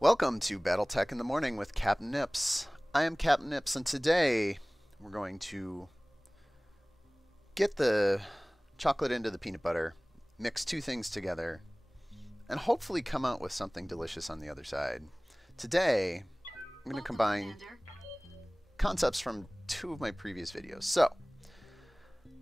Welcome to Battletech in the Morning with Captain Nips. I am Captain Nips, and today we're going to get the chocolate into the peanut butter, mix two things together, and hopefully come out with something delicious on the other side. Today, I'm going to combine concepts from two of my previous videos. So,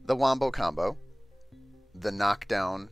the Wombo combo, the knockdown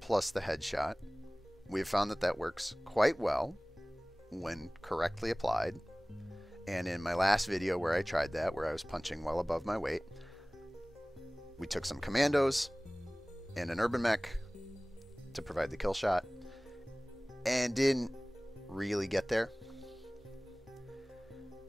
plus the headshot, we have found that that works quite well when correctly applied. And in my last video where I tried that, where I was punching well above my weight, we took some commandos and an urban mech to provide the kill shot and didn't really get there.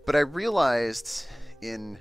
But I realized in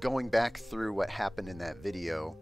going back through what happened in that video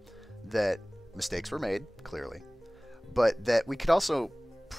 that mistakes were made, clearly, but that we could also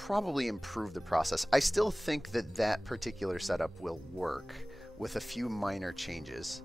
probably improve the process. I still think that that particular setup will work with a few minor changes.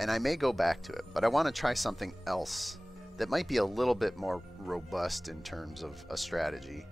And I may go back to it, but I want to try something else that might be a little bit more robust in terms of a strategy.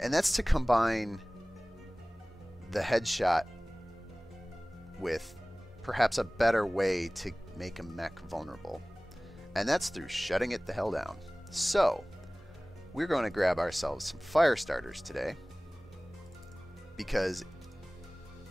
And that's to combine the headshot with perhaps a better way to make a mech vulnerable. And that's through shutting it the hell down. So, we're going to grab ourselves some fire starters today. Because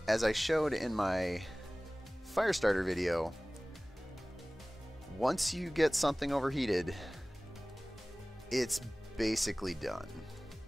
as I showed in my fire starter video once you get something overheated it's basically done.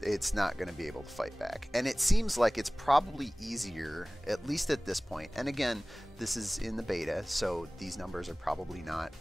It's not going to be able to fight back. And it seems like it's probably easier at least at this point. And again this is in the beta so these numbers are probably not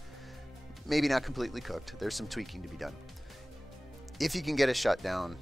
maybe not completely cooked. There's some tweaking to be done if you can get a shutdown,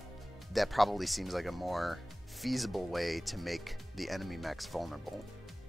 that probably seems like a more feasible way to make the enemy mechs vulnerable.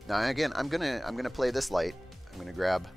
Now again, I'm gonna I'm gonna play this light. I'm gonna grab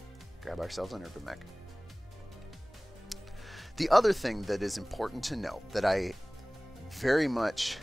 grab ourselves an urban mech. The other thing that is important to note that I very much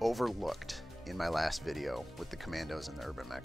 overlooked in my last video with the commandos and the urban mech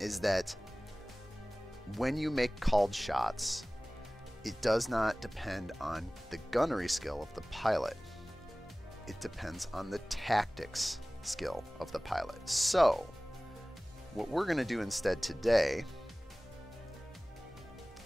is that when you make called shots it does not depend on the gunnery skill of the pilot. It depends on the tactics skill of the pilot. So, what we're going to do instead today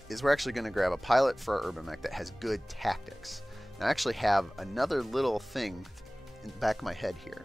is we're actually going to grab a pilot for our urban mech that has good tactics. Now, I actually have another little thing in the back of my head here.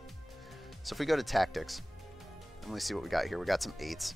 So if we go to tactics, let me see what we got here. We got some eights.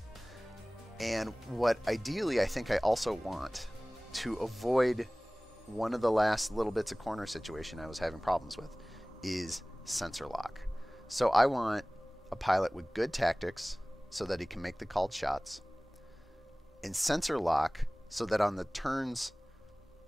And what ideally I think I also want to avoid one of the last little bits of corner situation I was having problems with is sensor lock. So I want a pilot with good tactics so that he can make the called shots and sensor lock so that on the turns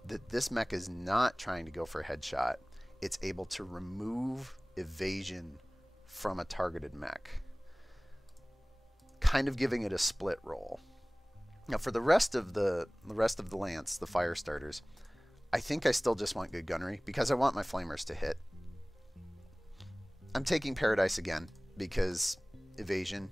that this mech is not trying to go for a headshot, it's able to remove evasion from a targeted mech. Kind of giving it a split roll. Now for the rest of the the rest of the lance, the fire starters, I think I still just want good gunnery because I want my flamers to hit. I'm taking paradise again because evasion.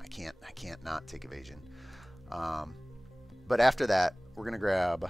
I can't I can't not take evasion. Um, but after that, we're gonna grab.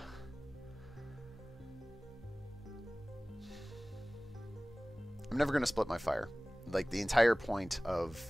I'm never gonna split my fire. Like the entire point of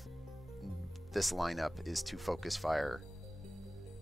this lineup is to focus fire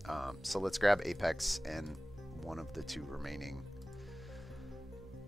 um, so let's grab Apex and one of the two remaining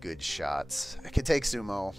good shots. I could take Sumo.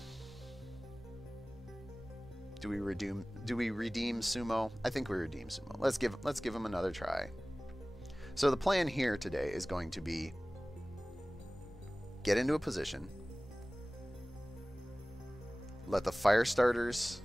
Do we redeem do we redeem Sumo? I think we redeem Sumo. Let's give let's give him another try. So the plan here today is going to be get into a position, let the fire starters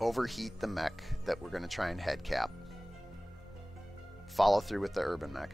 overheat the mech that we're going to try and head cap follow through with the urban mech.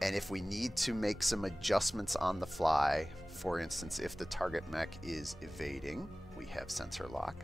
And if we need to make some adjustments on the fly, for instance, if the target mech is evading, we have sensor lock.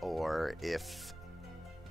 Or if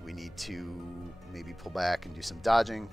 we need to maybe pull back and do some dodging,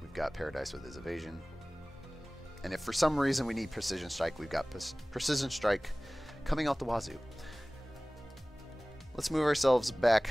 we've got Paradise with his evasion. And if for some reason we need Precision Strike, we've got Precision Strike coming out the wazoo. Let's move ourselves back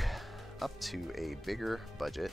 up to a bigger budget.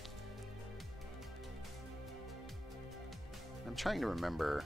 I'm trying to remember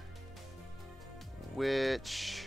which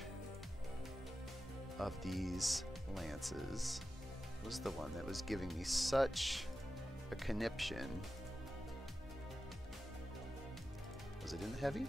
of these lances was the one that was giving me such a conniption. Was it in the heavy?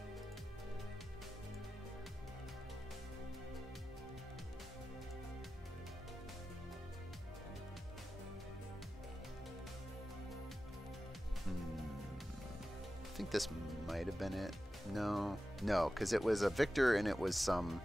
Think this might have been it. No, no, because it was a Victor and it was some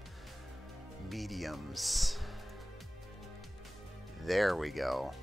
mediums. There we go.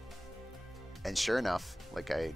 And sure enough, like I,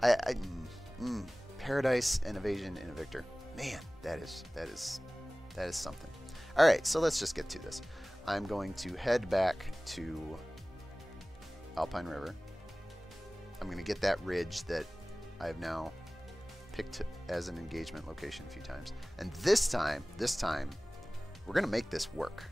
I, I mm, Paradise and Evasion and a Victor. Man, that is that is that is something. All right, so let's just get to this. I'm going to head back to Alpine River. I'm going to get that ridge that I've now picked as an engagement location a few times. And this time, this time, we're going to make this work.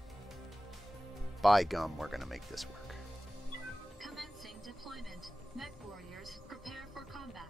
By gum, we're going to make this work. Commencing deployment. Mech warriors, prepare for combat.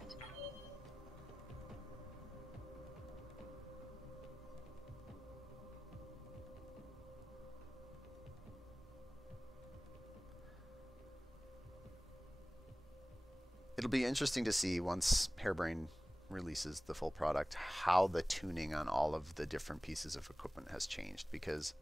It'll be interesting to see once Hairbrain releases the full product how the tuning on all of the different pieces of equipment has changed because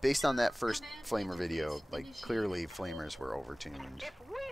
based on that first flamer video like clearly flamers were overtuned.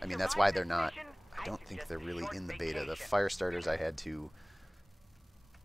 I mean that's why they're not i don't think they're really in the beta. The fire starters i had to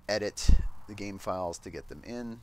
edit the game files to get them in.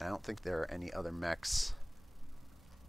I don't think there are any other mechs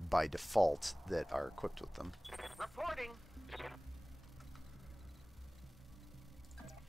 by default that are equipped with them. Reporting.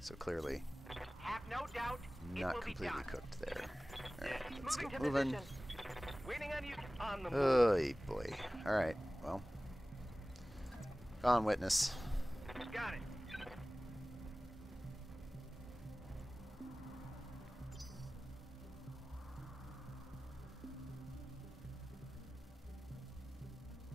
So clearly Have no doubt. not completely cooked there Alright, let's Moving get moving. Waiting on you. On the. Oh boy. Alright, well. Gone witness. Got it.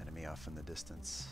Enemy off in the distance.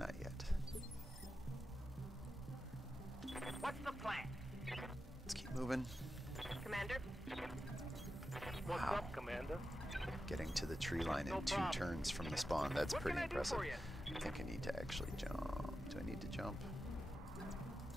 Not yet. What's the plan, Let's keep moving. Commander? What's Wow. up, Commander? Getting to the tree line in two problem. turns from the spawn. That's what pretty can I impressive. do for you? I think I need to actually jump. Do I need to jump?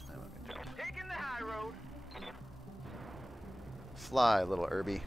I'm not gonna jump. Taking the high road. Fly, little Urbie.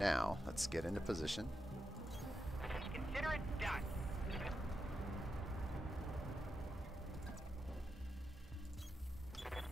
Now let's get into position. Consider it done.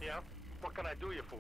Yeah. What can I do you for?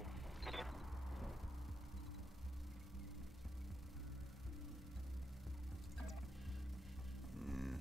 Hmm,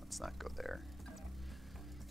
let's not go there.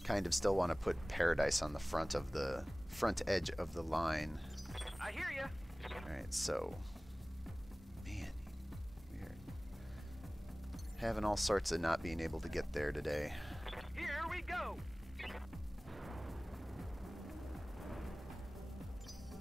Kind of still want to put Paradise on the front of the front edge of the line. I hear you. Alright, so having all sorts of not being able to get there today. Here we go.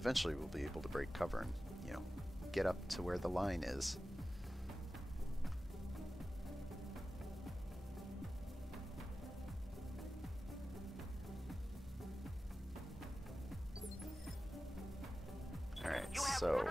Eventually we'll be able to break cover and, you know, get up to where the line is. Alright, so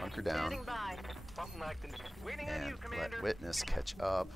hunker down. Something I can. Waiting on and you, Commander. let witness catch up.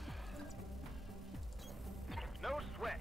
No sweat.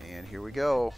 And here we go.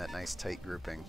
That nice tight grouping.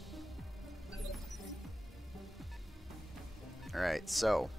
Alright, so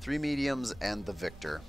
three mediums and the victor.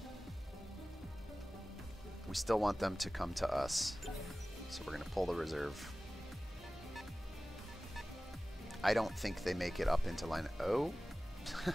We still want them to come to us. So we're going to pull the reserve. I don't think they make it up into line. Oh.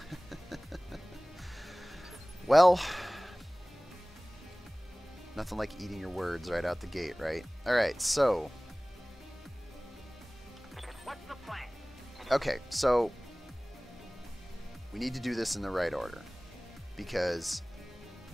Well. Nothing like eating your words right out the gate, right? Alright, so... Okay, so... We need to do this in the right order. Because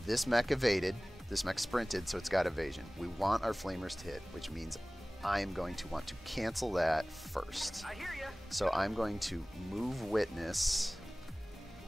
this mech evaded, this mech sprinted, so it's got evasion. We want our flamers to hit, which means I am going to want to cancel that first. I hear ya. So I'm going to move witness,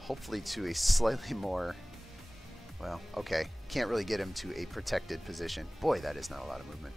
hopefully to a slightly more, well, okay, can't really get him to a protected position. Boy, that is not a lot of movement.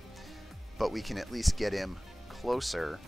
But we can at least get him closer.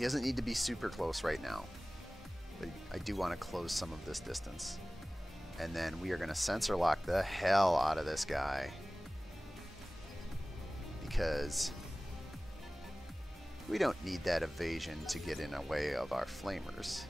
He doesn't need to be super close right now, but I do want to close some of this distance. And then we are going to sensor lock the hell out of this guy. Because we don't need that evasion to get in the way of our flamers.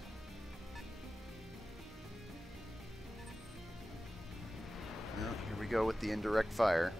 Well, here we go with the indirect fire.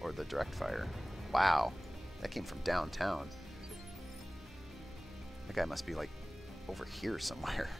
Or the direct fire. Wow. That came from downtown. That guy must be like over here somewhere.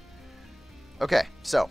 Okay, so.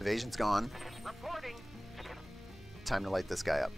Evasion's gone. Reporting. Time to light this guy up.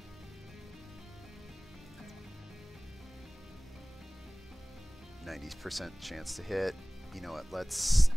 Ninety percent chance to hit. You know what? Let's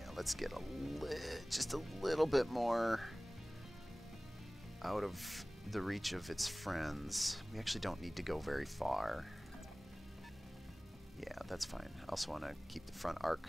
yeah, let's get a li- just a little bit more out of the reach of its friends. We actually don't need to go very far. Yeah, that's fine. I also want to keep the front arc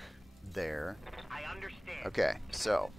there. I understand. Okay, so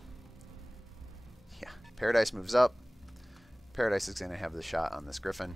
yeah, Paradise moves up. Paradise is going to have the shot on this Griffin.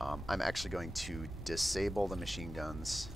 Um, I'm actually going to disable the machine guns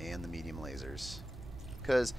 and the medium lasers. Because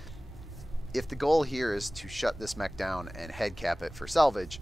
if the goal here is to shut this mech down and head cap it for salvage,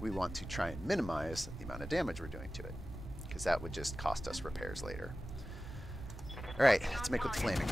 we want to try and minimize the amount of damage we're doing to it. Because that would just cost us repairs later. Alright, let's make with the flaming.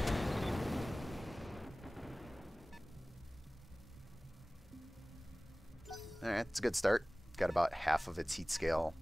Alright, it's a good start. Got about half of its heat scale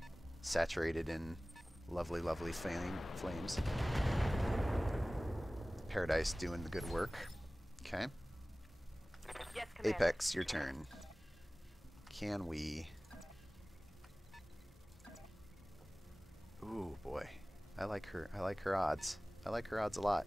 saturated in lovely, lovely flame, flames. Paradise doing the good work. Okay. Yes, Apex, your turn. Can we... Ooh, boy. I like her. I like her odds. I like her odds a lot.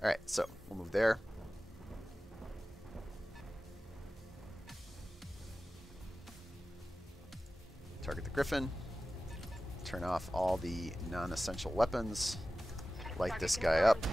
Alright, so we'll move there. Target the Griffin. Turn off all the non-essential weapons. Light this guy up.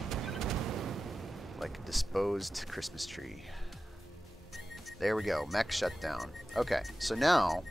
Like a disposed Christmas tree. There we go. Mech shutdown. Okay, so now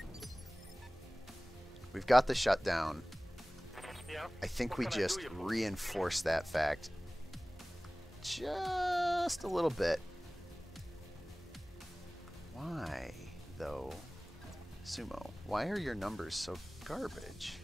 we've got the shutdown. I think we can I do just reinforce that fact just a little bit. Why, though, Sumo? Why are your numbers so garbage?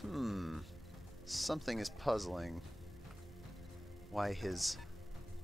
Hmm. Something is puzzling. Why his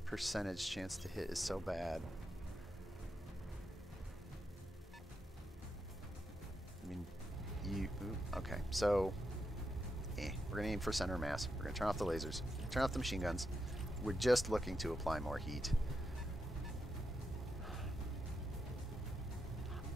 percentage chance to hit is so bad. You. Okay, so. Eh, we're gonna aim for center mass. We're gonna turn off the lasers. Turn off the machine guns. We're just looking to apply more heat.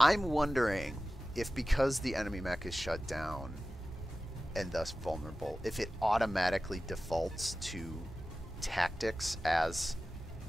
I'm wondering if because the enemy mech is shut down and thus vulnerable, if it automatically defaults to tactics as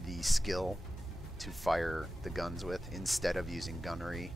the skill to fire the guns with instead of using gunnery.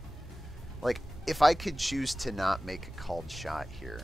Like, if I could choose to not make a called shot here,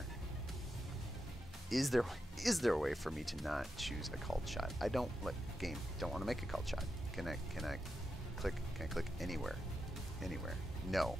is there is there a way for me to not choose a called shot? I don't like game. Don't want to make a called shot. Can I can I click can I click anywhere? Anywhere. No.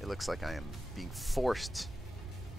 It looks like I am being forced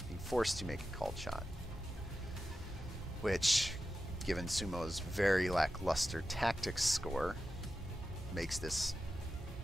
being forced to make a called shot. Which, given Sumo's very lackluster tactics score, makes this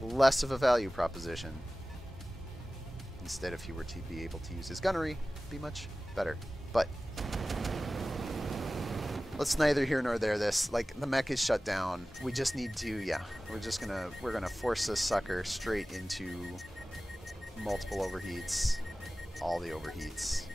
less of a value proposition. Instead, if he were to be able to use his gunnery, be much better. But let's neither here nor there this. Like the mech is shut down. We just need to yeah, we're just gonna we're gonna force this sucker straight into multiple overheats. All the overheats.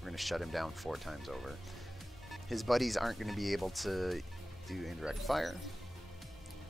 We're gonna shut him down four times over. His buddies aren't gonna be able to do indirect fire.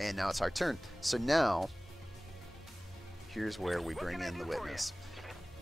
And now it's our turn. So now, here's where we bring in the witness.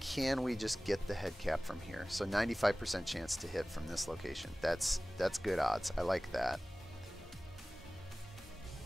Can we just get the head cap from here? So 95% chance to hit from this location. That's that's good odds. I like that.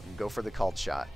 And go for the called shot.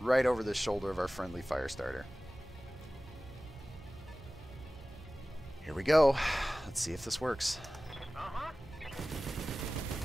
Right over the shoulder of our friendly fire starter. Here we go. Let's see if this works.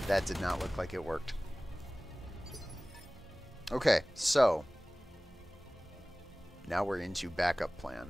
That did not look like it worked. Okay, so now we're into backup plan.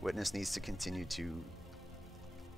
Witness needs to continue to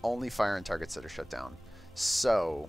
only fire on targets that are shut down. So,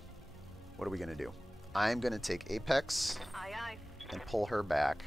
what are we going to do? I'm going to take Apex Aye, aye. and pull her back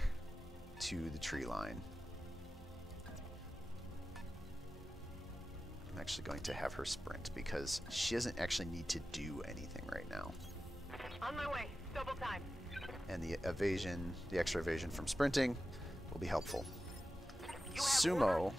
to the tree line. I'm actually going to have her sprint because she doesn't actually need to do anything right now. On my way. Double time. And the evasion, the extra evasion from sprinting will be helpful. Sumo,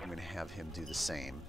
I'm going to have him do the same.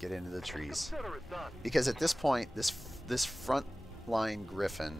Get into the trees. Because at this point, this this front line Griffin,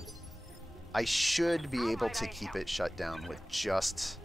I should be able to keep it shut down with just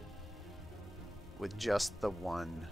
with just the one.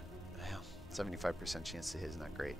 75% chance to hit is not great.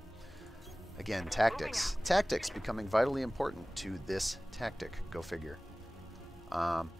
Again, tactics. Tactics becoming vitally important to this tactic. Go figure. Um,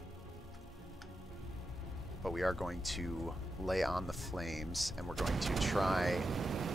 but we are going to lay on the flames, and we're going to try...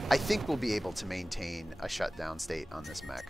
I think we'll be able to maintain a shutdown state on this mech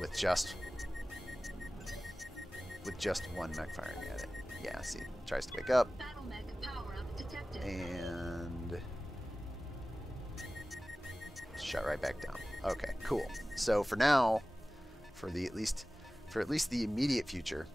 with just with just one mech firing at it. Yeah, see, tries to wake up, Battle mech power up and shut right back down. Okay, cool. So for now, for the at least for at least the immediate future,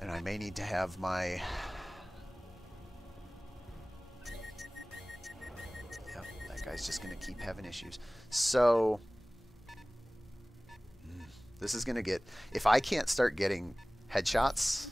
and I may need to have my Yep, that guy's just gonna keep having issues. So mm, this is gonna get if I can't start getting headshots,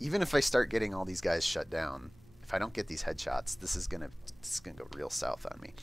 even if I start getting all these guys shut down, if I don't get these headshots, this is gonna this is gonna go real south on me.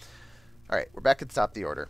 All right, we're back at the top of the order.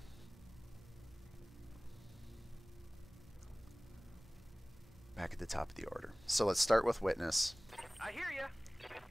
Back at the top of the order. So let's start with witness. I hear you.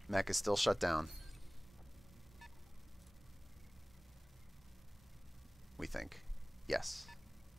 Mech is still shut down. We think. Yes.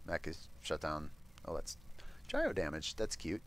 Mech is shut down. Oh, that's gyro damage. That's cute.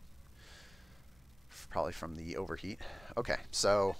Probably from the overheat. Okay, so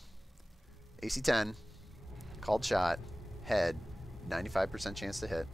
AC-10, called shot, head, 95% chance to hit.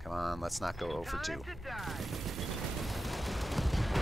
Come on, let's not go over 2. Time to die.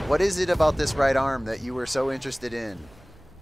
What is it about this right arm that you were so interested in?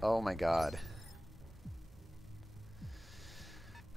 Oh my god.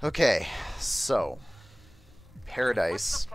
Okay, so Paradise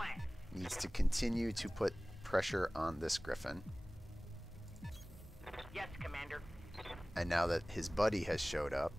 needs to continue to put pressure on this Griffin. Yes, Commander. And now that his buddy has showed up,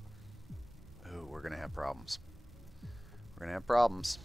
ooh, we're gonna have problems. We're gonna have problems.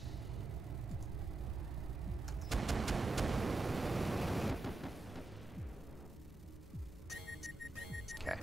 Okay.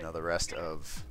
Now the rest of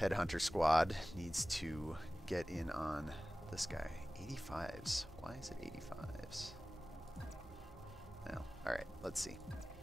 Headhunter Squad needs to get in on this guy. 85s. Why is it 85s? Well, alright, let's see.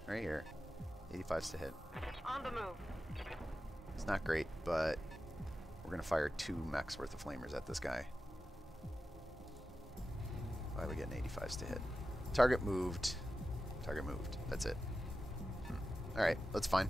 Right here. 85s to hit. On the move. It's not great, but we're going to fire two mechs worth of flamers at this guy. Why are we getting 85s to hit? Target moved. Target moved. That's it. Hmm. Alright, that's fine.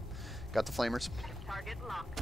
Got the flamers. Target locked.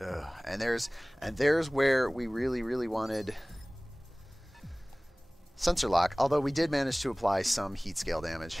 Ugh. And there's and there's where we really really wanted sensor lock. Although we did manage to apply some heat scale damage,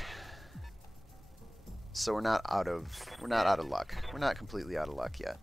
so we're not out of we're not out of luck. We're not completely out of luck yet.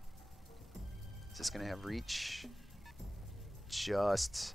Is this gonna have reach? Just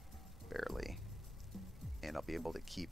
barely, and I'll be able to keep.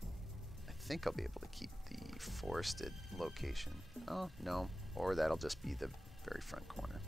I think I'll be able to keep the forested location. Oh no, or that'll just be the very front corner.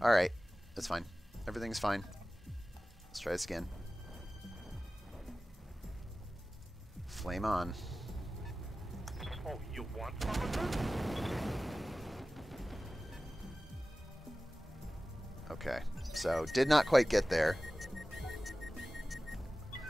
All right. That's fine. Everything's fine. Let's try this again. Flame on. Oh, you want some of this? Okay, so did not quite get there.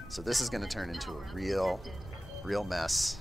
So this is going to turn into a real, real mess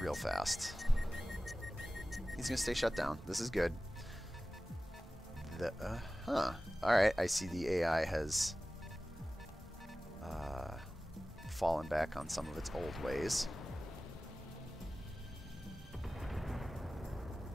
real fast. He's going to stay shut down. This is good. The, uh, huh. Alright, I see the AI has uh, fallen back on some of its old ways.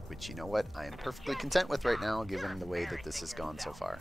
Which, you know what, I am perfectly content with right now, given the way that this has gone so far.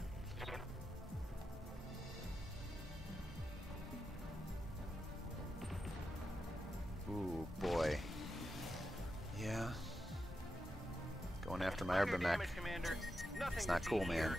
Ooh, boy. Yeah. Going after my urban mech. It's not cool, man.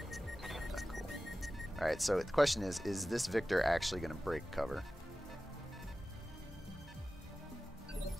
Not cool. Alright, so the question is, is this Victor actually going to break cover?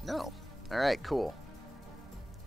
No. Alright, cool.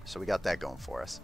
So we got that going for us.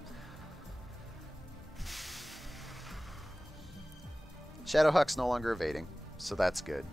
Shadowhawk's no longer evading, so that's good.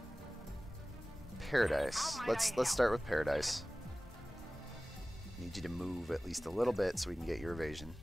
Paradise. Let's let's start with Paradise. Need you to move at least a little bit so we can get your evasion.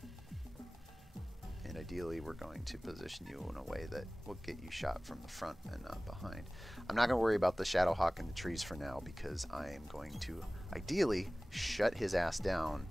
And ideally, we're going to position you in a way that will get you shot from the front and not behind. I'm not going to worry about the Shadow Hawk in the trees for now because I am going to ideally shut his ass down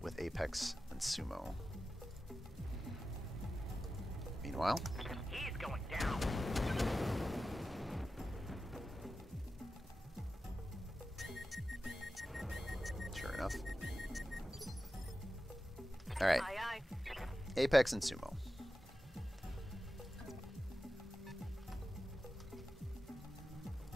with Apex and Sumo. Meanwhile, He's going down. sure enough. Alright. Apex and Sumo.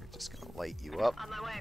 We're just going to light you up. On my way.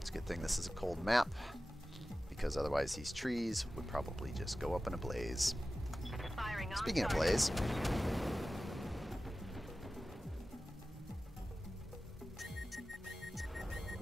It's a good thing this is a cold map, because otherwise these trees would probably just go up in a blaze. Firing on Speaking of blaze,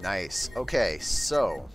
nice. Okay, so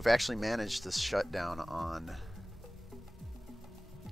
we've actually managed to shut down on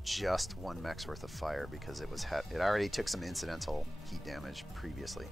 just one mech's worth of fire because it was ha it already took some incidental heat damage previously.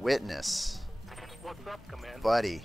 Witness. What's up, Commander? Buddy.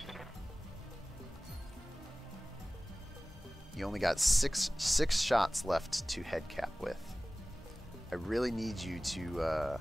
You only got six six shots left to head cap with. I really need you to uh,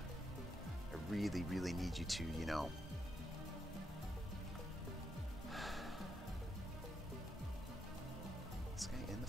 I really, really need you to, you know.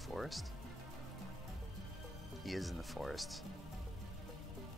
Forest? He is in the forest.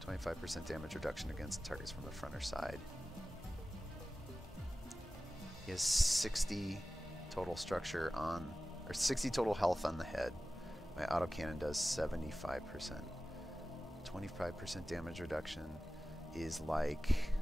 25% damage reduction against targets from the front or side. He has 60 total structure on, or 60 total health on the head. My autocannon does 75%. 25% damage reduction is like.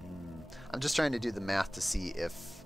Hmm, I'm just trying to do the math to see if,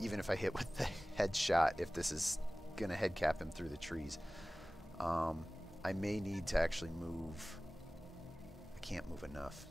even if I hit with the headshot, if this is gonna head cap him through the trees. Um, I may need to actually move. I can't move enough.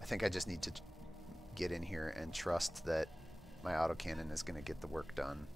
I think I just need to get in here and trust that my autocannon is going to get the work done.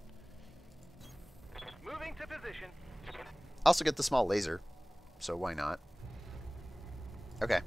Moving to position. I also get the small laser, so why not? Okay.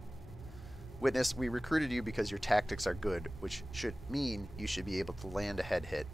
Witness, we recruited you because your tactics are good, which should mean you should be able to land a head hit.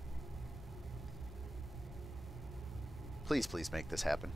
Please, please make this happen.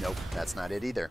Nope, that's not it either.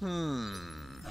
Hmm.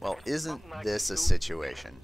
Well, isn't this a situation?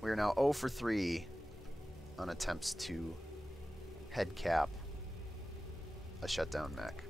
We are now 0 for 3 on attempts to head cap a shutdown mech.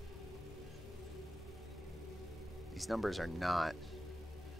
These numbers are not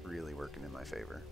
really working in my favor.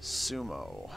Sumo.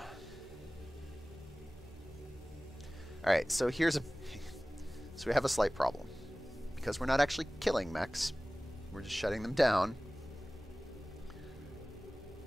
Alright, so here's a... So we have a slight problem. Because we're not actually killing mechs. We're just shutting them down.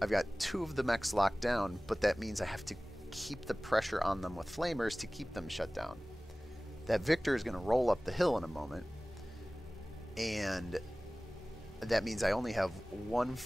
I've got two of the mechs locked down, but that means I have to keep the pressure on them with flamers to keep them shut down. That Victor is going to roll up the hill in a moment, and that means I only have one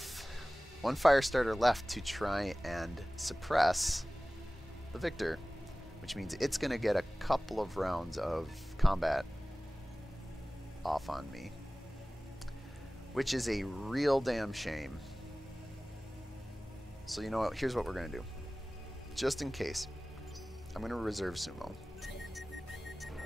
one fire starter left to try and suppress the Victor. which means it's going to get a couple of rounds of combat off on me, which is a real damn shame. So you know what? Here's what we're going to do. Just in case, I'm going to reserve Sumo.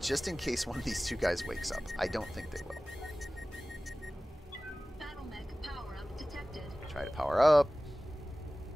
Just in case one of these two guys wakes up. I don't think they will. Battle mech power-up detected. Try to power up.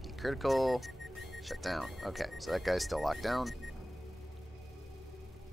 Be critical. Shut down. Okay, so that guy's still locked down.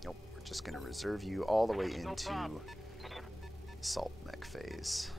Nope, we're just going to reserve you all the way into problem. assault mech phase.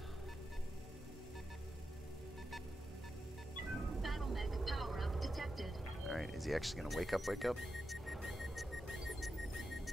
He actually going to wake up, wake up?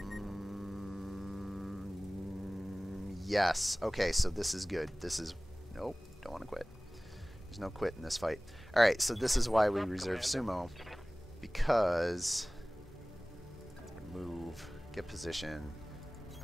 Mm, yes. Okay, so this is good. This is... Nope, don't want to quit. There's no quit in this fight. Alright, so this is why we reserve Sumo. Because... Move, get position.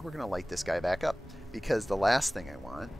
We're going to light this guy back up. Because the last thing I want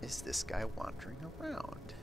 is this guy wandering around.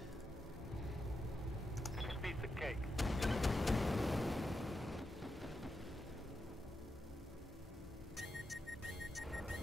Piece of cake.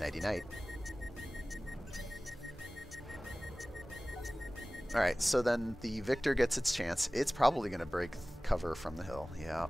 Nighty night. Alright, so then the victor gets its chance. It's probably going to break cover from the hill. Yeah.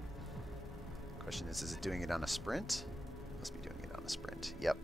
Question is, is it doing it on a sprint? Must be doing it on a sprint. Yep.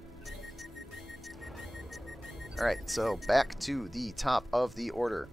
Alright, so back to the top of the order.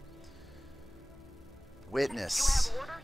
Witness. You have orders?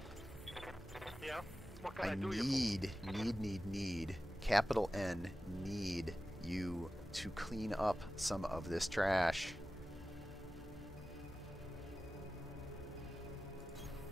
Yeah. What can I, I do you for? need, need, need, need, capital N, need you to clean up some of this trash.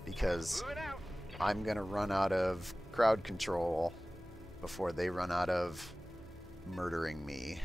Because Move it out. I'm going to run out of crowd control before they run out of murdering me.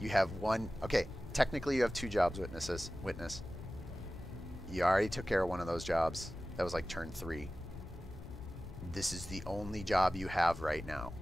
You have one. Okay, technically you have two jobs, witnesses. Witness. You already took care of one of those jobs. That was like turn three. This is the only job you have right now.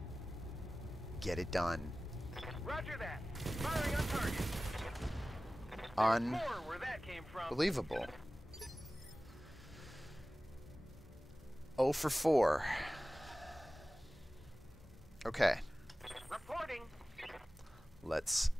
Get it done. Roger that. Firing on target. Un. Where that came from. Believable. Oh for 4. Okay, Reporting. let's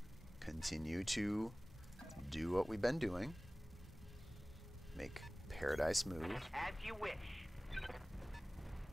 continue to do what we've been doing. Make Paradise move As you wish.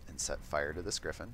and set fire to this griffin.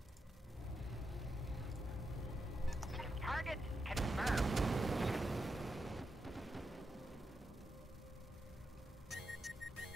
Target confirmed.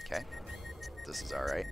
Okay, this is alright.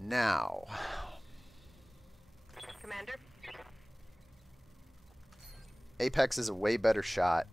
Now, Commander. Apex is a way better shot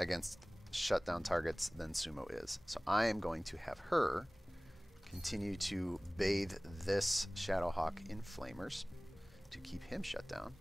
against shutdown targets than Sumo is. So I am going to have her continue to bathe this Shadowhawk in flamers to keep him shut down.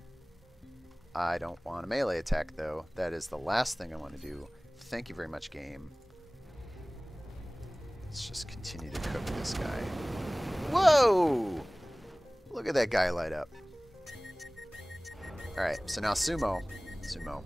I don't want a melee attack though. That is the last thing I want to do. Thank you very much, game. Let's just continue to cook this guy. Whoa! Look at that guy light up. Alright, so now Sumo. Sumo.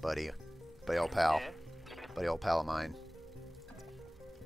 Buddy. Buddy old pal. Buddy old pal of mine.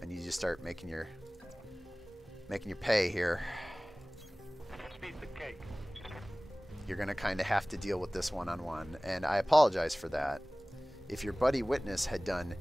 I need you to start making your making your pay here. You're gonna kinda have to deal with this one on one, and I apologize for that. If your buddy witness had done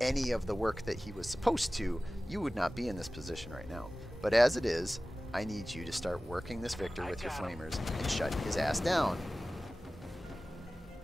any of the work that he was supposed to, you would not be in this position right now. But as it is, I need you to start working this victor with your flamers and shut his ass down.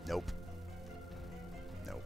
Nope. Nope.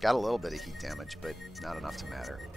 Got a little bit of heat damage, but not enough to matter.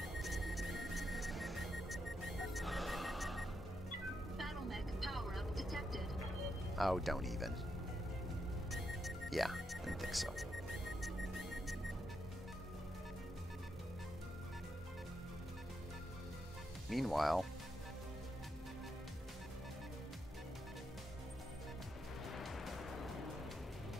Oh, don't even. Yeah, I didn't think so. Meanwhile,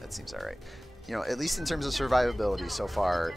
that seems alright. You know, at least in terms of survivability so far,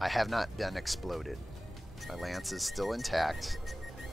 I have not been exploded. My lance is still intact.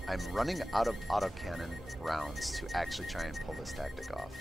I'm running out of autocannon rounds to actually try and pull this tactic off.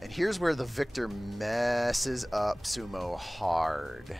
And here's where the victor messes up Sumo hard.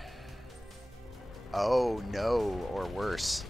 Oh no, or worse.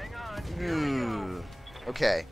Hang on. Here. Ooh. Okay.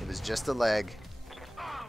It was just a leg. Oh,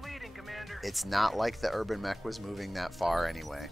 bleeding, Commander. It's not like the urban mech was moving that far anyway.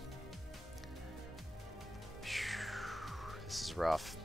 Rough.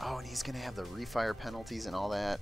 Oh, and he's going to have the refire penalties and all that.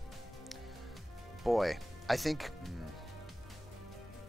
Boy, I think... hmm.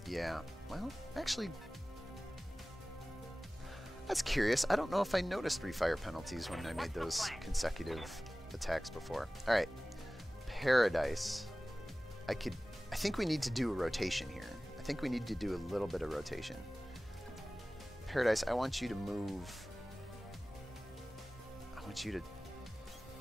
yeah. Well, actually... That's curious. I don't know if I noticed refire penalties when I made those consecutive attacks before. Alright. Paradise. I could... I think we need to do a rotation here. I think we need to do a little bit of rotation. Paradise, I want you to move... I want you to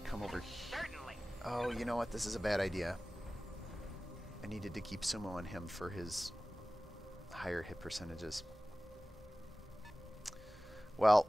come over here. Oh, you know what? This is a bad idea. I needed to keep Sumo on him for his higher hit percentages. Well,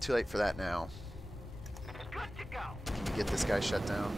too late for that now. Good to go. Can you get this guy shut down?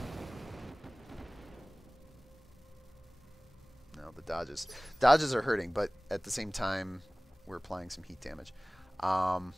No, the dodges. Dodges are hurting, but at the same time, we're applying some heat damage. Um,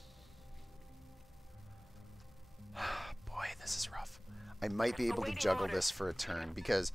boy, this is rough. I might be able to juggle orders. this for a turn because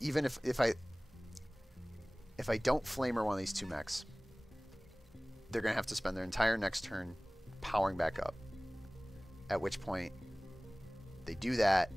even if if I if I don't flamer one of these two mechs, they're gonna have to spend their entire next turn powering back up. At which point they do that.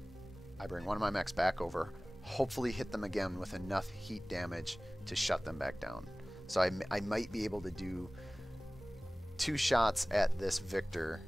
I bring one of my mechs back over, hopefully hit them again with enough heat damage to shut them back down. So I, I might be able to do two shots at this Victor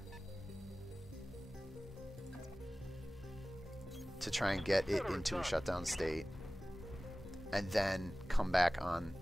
to try and get it into a shutdown state and then come back on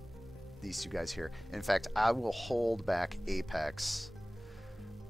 these two guys here. In fact, I will hold back Apex,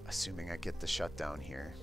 assuming I get the shutdown here.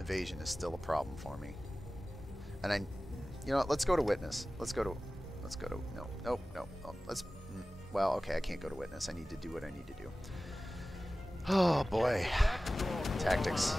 Evasion is still a problem for me. And I, you know, what, let's go to witness. Let's go to, let's go to, no, nope, no, oh, let's, mm, well, okay, I can't go to witness. I need to do what I need to do. Oh boy, tactics.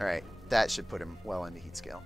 All right, that should put him well into heat scale.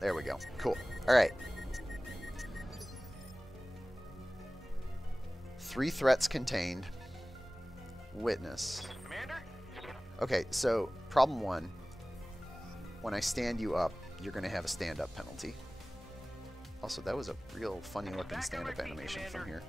There we go. Cool. All right. Three threats contained. Witness. Commander? Okay, so problem one. When I stand you up, you're going to have a stand-up penalty. Also, that was a real funny-looking stand-up animation from here,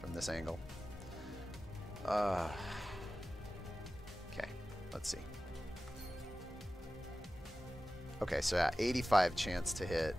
from this angle. Uh, okay, let's see. Okay, so yeah, 85 chance to hit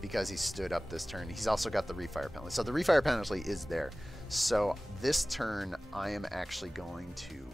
because he stood up this turn. He's also got the refire penalty. So the refire penalty is there. So this turn, I am actually going to.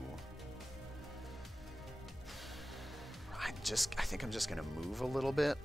I'm just. I think I'm just going to move a little bit.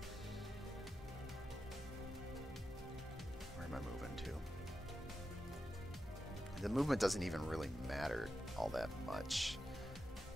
Where am I moving to? The movement doesn't even really matter all that much.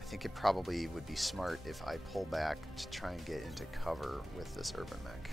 I think it probably would be smart if I pull back to try and get into cover with this urban mech.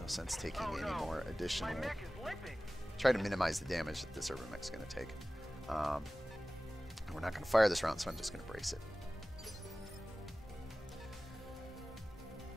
No sense taking Oh, any no. more additional. My mech is. Try to minimize the damage that this urban mech is going to take. Um, we're not going to fire this round, so I'm just going to brace it.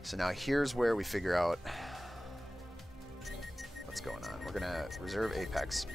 So now here's where we figure out what's going on. We're going to reserve Apex.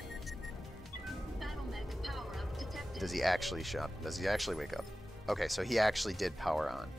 Does he actually shut? Does he actually wake up? Okay, so he actually did power on.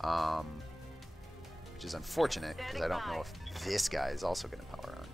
Um, which is unfortunate because I don't know if this guy is also going to power on.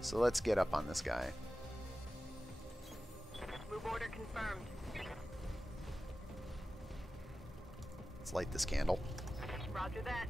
So let's get up on this guy. Move order confirmed. Let's light this candle. Roger that.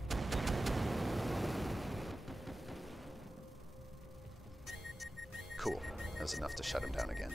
Cool. That was enough to shut him down again.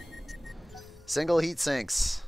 Single heat sinks.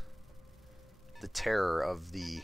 The terror of the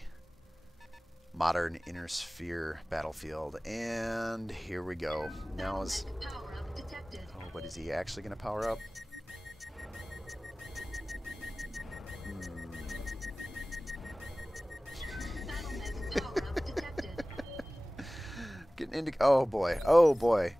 modern inner sphere battlefield. And here we go. Now is. Battle mech power up detected. Oh, but is he actually going to power up? Hmm. Battle mech power up detected. Getting into. Oh boy. Oh boy.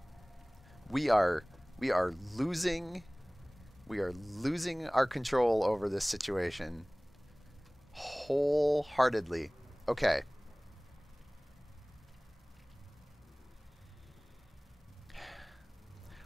We are. We are losing. We are losing our control over this situation. Wholeheartedly. Okay.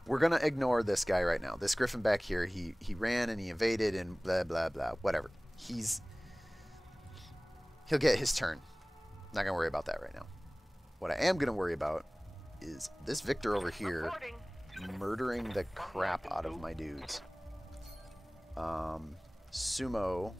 we're gonna ignore this guy right now. This Griffin back here, he he ran and he evaded and blah blah blah. Whatever. He's he'll get his turn. Not gonna worry about that right now. What I am gonna worry about is this Victor over here murdering the crap out of my dudes. Um, Sumo,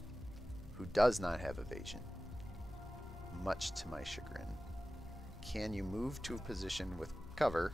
who does not have evasion, much to my chagrin. Can you move to a position with cover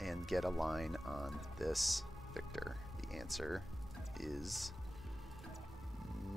and get a line on this Victor? The answer is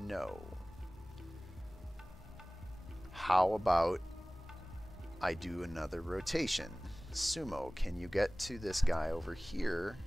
no. How about I do another rotation? Sumo, can you get to this guy over here?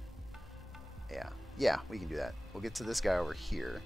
Yeah, yeah, we can do that. We'll get to this guy over here.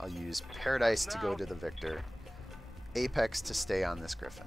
I'll use Paradise to go to the Victor. Apex to stay on this Griffin.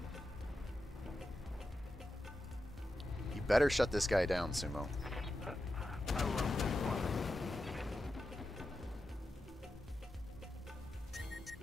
You better shut this guy down, Sumo.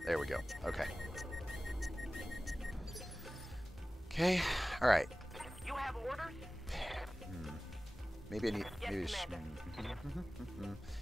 There we go. Okay. Okay. All right. You have orders? Maybe I need. Maybe I sh-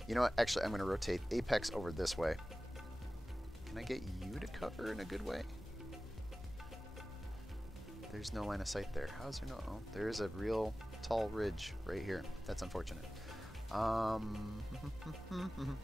you know what? Actually, I'm going to rotate Apex over this way. Can I get you to cover in a good way? There's no line of sight there. How's there no? Oh, there is a real tall ridge right here. That's unfortunate. Um.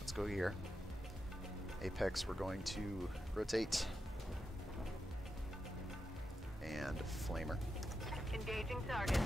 Let's go here. Apex, we're going to rotate. And Flamer. Engaging target.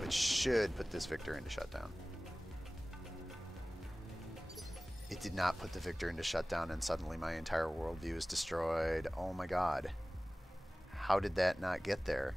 Which should put this Victor into shutdown. It did not put the Victor into shutdown, and suddenly my entire worldview is destroyed. Oh my god. How did that not get there?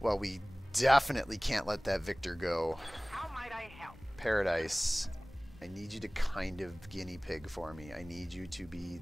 Well, we definitely can't let that Victor go. How might I help? Paradise, I need you to kind of guinea pig for me. I need you to be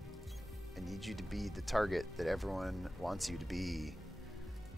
I need you to be the target that everyone wants you to be.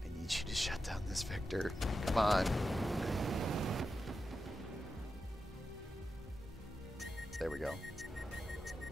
I need you to shut down this Victor. Come on. There we go.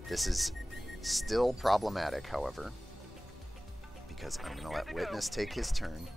This is still problematic, however, because I'm going to let Witness take his turn.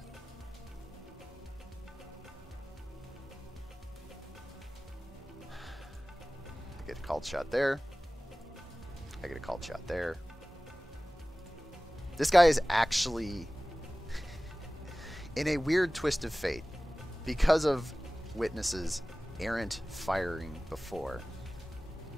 I get a called shot there. I get a called shot there. This guy is actually in a weird twist of fate because of witnesses errant firing before.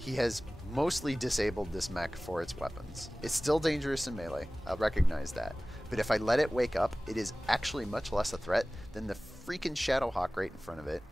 He has mostly disabled this mech for its weapons. It's still dangerous in melee, I'll recognize that. But if I let it wake up, it is actually much less a threat than the freaking Shadowhawk right in front of it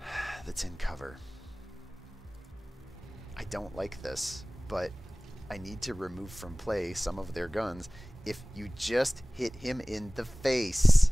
that's in cover. I don't like this, but I need to remove from play some of their guns if you just hit him in the face.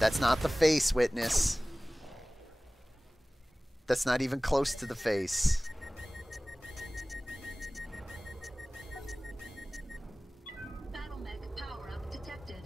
That's not the face, witness. That's not even close to the face. Battle mech power up detected.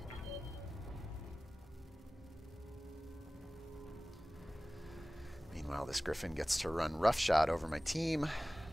Meanwhile, this Griffin gets to run roughshod over my team.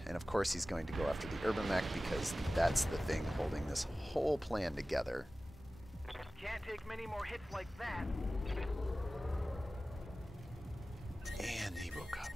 And of course, he's going to go after the Urban Mech because that's the thing holding this whole plan together. Can't take many more hits like that. And he woke up.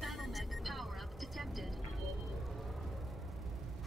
Battle mech power up detected.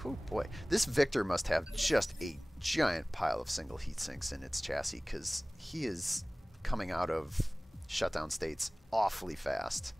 Oh boy. This Victor must have just a giant pile of single heat sinks in its chassis because he is coming out of shutdown states awfully fast.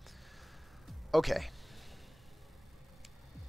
Okay.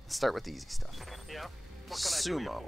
Let's start with the easy stuff. Yeah. What can I do Sumo.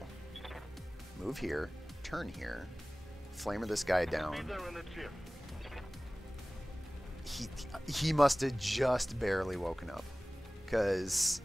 Move here. Turn here. Flamer this guy down. for? Be there in the chip. he he must have just barely woken up because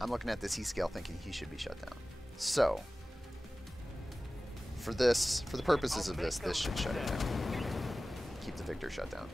I'm looking at this heat scale thinking he should be shut down. So for this, for the purposes of this, this should shut it down. Keep the Victor shut down.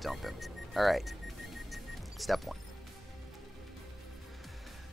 Dump him. All right. Step one.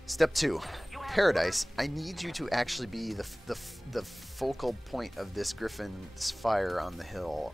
Step two. Paradise, I need you to actually be the, the, the focal point of this Griffin's fire on the hill.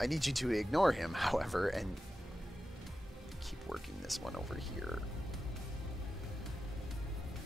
I need you to ignore him, however, and keep working this one over here.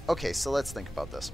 Okay, so let's think about this.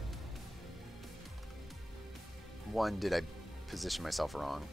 One, did I position myself wrong?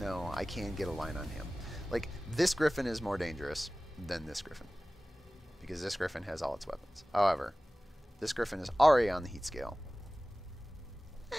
No, I can get a line on him. Like, this Griffin is more dangerous than this Griffin. Because this Griffin has all its weapons. However, this Griffin is already on the heat scale.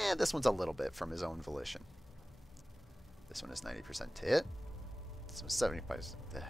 And this one's a little bit from his own volition. This one is 90% to hit. This one's 75 ugh.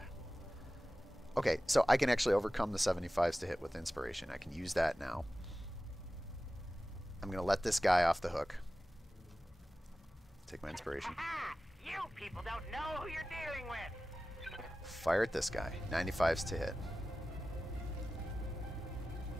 Okay, so I can actually overcome the 75s to hit with inspiration. I can use that now. I'm going to let this guy off the hook. Take my inspiration. You people don't know who you're dealing with. Fire at this guy. 95s to hit.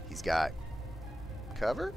He's got cover?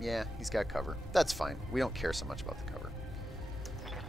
Yeah, he's got cover. That's fine. We don't care so much about the cover.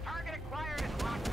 Target acquired and locked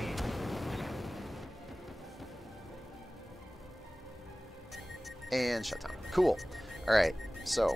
in. And shut down. Cool. Alright, so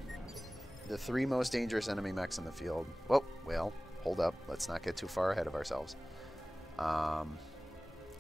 the three most dangerous enemy mechs in the field. Well, well, hold up. Let's not get too far ahead of ourselves. Um,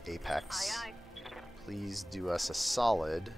Apex. Aye, Please do us a solid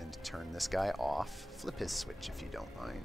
and turn this guy off. Flip his switch if you don't mind.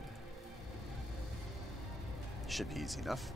Should be easy enough.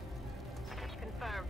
aye. Confirmed.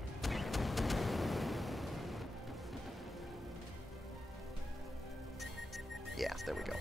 Yeah, there we go.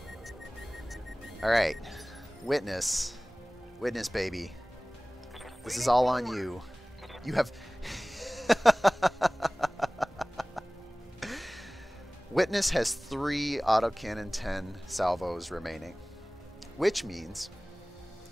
Alright. Witness. Witness, baby. This is all on you. You have... Witness has three autocannon 10 salvos remaining. Which means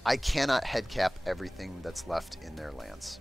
I cannot headcap everything that's left in their lance.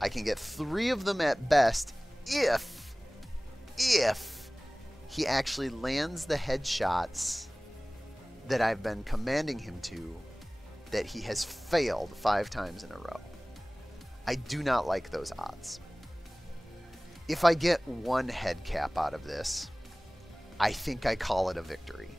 I can get three of them at best if, if he actually lands the headshots that I've been commanding him to that he has failed five times in a row. I do not like those odds. If I get one head cap out of this, I think I call it a victory.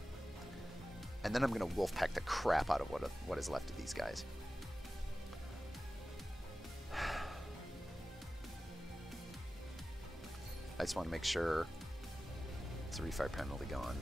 And then I'm going to wolfpack the crap out of what, what is left of these guys. I just want to make sure it's a refire penalty gone.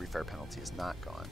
Refire penalty is not gone.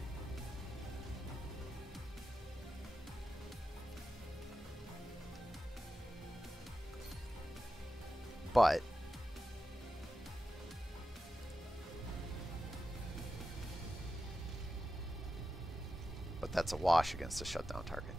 But but that's a wash against a shutdown target.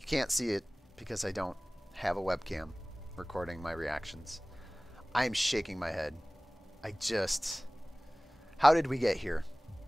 You can't see it because I don't have a webcam recording my reactions. I'm shaking my head. I just. How did we get here?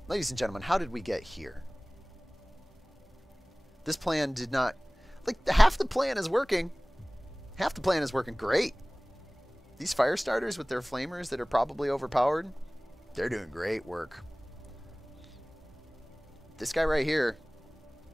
Ladies and gentlemen, how did we get here? This plan did not. Like, half the plan is working. Half the plan is working great. These fire starters with their flamers that are probably overpowered, they're doing great work. This guy right here,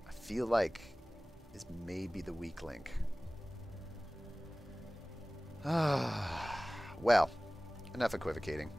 I feel like is maybe the weak link. Well, enough equivocating.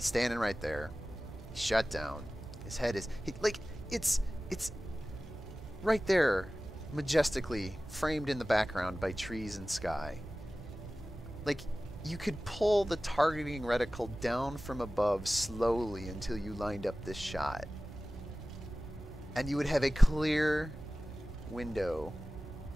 He's standing right there. He's shut down. His head is he, like it's it's right there, majestically framed in the background by trees and sky. Like you could pull the targeting reticle down from above slowly until you lined up this shot. And you would have a clear window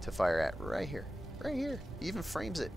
to fire at right here. Right here. He even frames it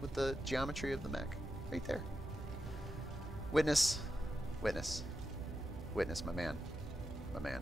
with the geometry of the mech. Right there. Witness. Witness. Witness, my man. My man.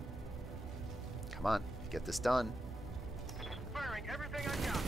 Come on. Get this done. Firing everything I got.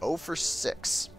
0 for 6.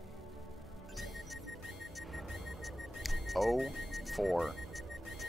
0 for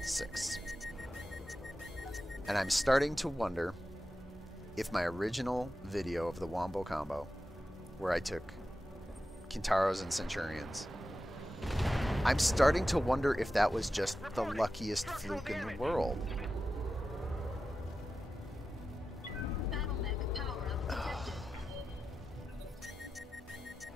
6. And I'm starting to wonder if my original video of the Wombo combo, where I took Kintaros and Centurions, I'm starting to wonder if that was just the luckiest fluke in the world.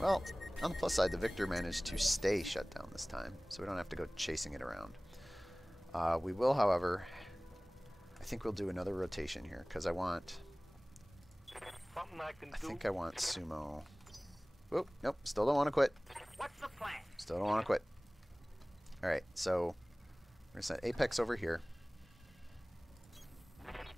Well, on the plus side, the Victor managed to stay shut down this time, so we don't have to go chasing it around. Uh, we will, however, I think we'll do another rotation here, because I want, Something I can I think I want Sumo. Whoop, nope, still don't want to quit. What's the plan? Still don't want to quit. Alright, so we're to set Apex over here.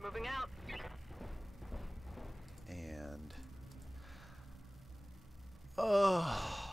Moving out. And oh,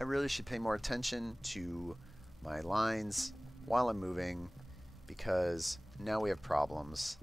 I really should pay more attention to my lines while I'm moving because now we have problems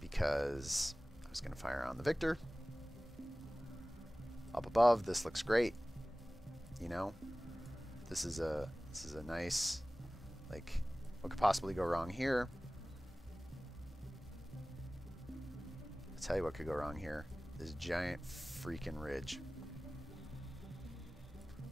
because I was going to fire on the Victor. Up above, this looks great. You know, this is a this is a nice like what could possibly go wrong here? I'll tell you what could go wrong here. This giant freaking ridge.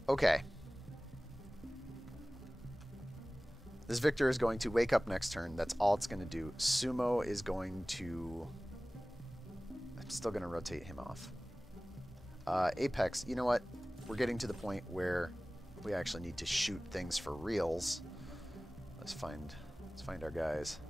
Okay. This Victor is going to wake up next turn. That's all it's going to do. Sumo is going to... I'm still going to rotate him off. Uh, Apex, you know what? We're getting to the point where we actually need to shoot things for reals. Let's find, let's find our guys.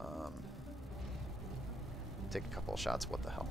Um, take a couple of shots. What the hell?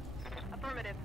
Affirmative.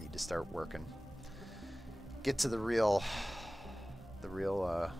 Need to start working. Get to the real, the real uh,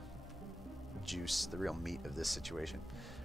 juice, the real meat of this situation.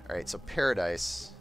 All right, so Paradise.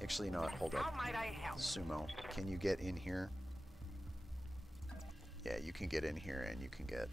Actually, you know what? Hold up. might I help? Sumo, can you get in here? Yeah, you can get in here and you can get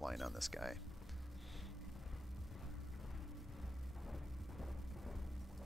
line on this guy.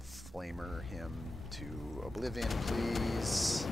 Flamer him to oblivion, please.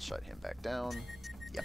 Will shut him back down. Yep.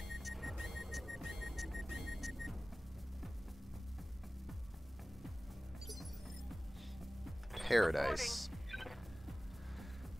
Paradise.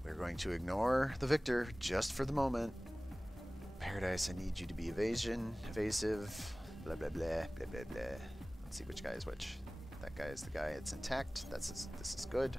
We're going to ignore the victor just for the moment. Paradise, I need you to be evasion, evasive, blah blah blah blah blah blah. Let's see which guy is which. That guy is the guy. It's intact. That's this is good.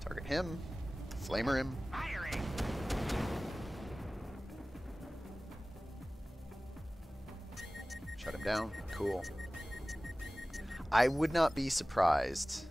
Target him. Flamer him. Firing. Shut him down. Cool. I would not be surprised.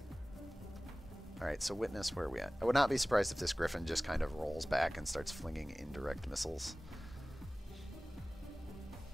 Alright, so witness, where are we at? I would not be surprised if this griffin just kind of rolls back and starts flinging indirect missiles.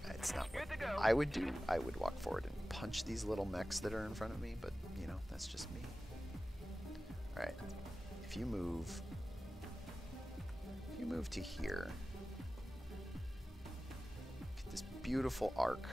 It's not what Good to go. I would do. I would walk forward and punch these little mechs that are in front of me, but, you know, that's just me. Alright. If you move... If you move to here... Get this beautiful arc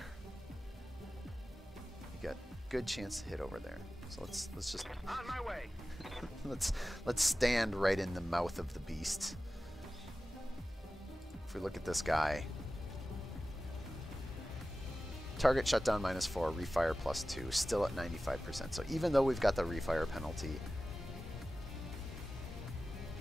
good chance to hit over there. So let's let's just On my way. let's let's stand right in the mouth of the beast. If we look at this guy, target shutdown minus four, refire plus two, still at 95%. So even though we've got the refire penalty,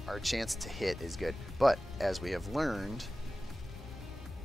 our chance to hit is good. But as we have learned,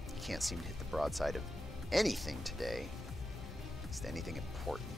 you can't seem to hit the broadside of anything today. Is anything important?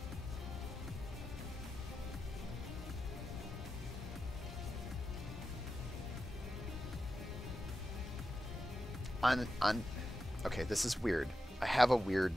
On on okay, this is weird. I have a weird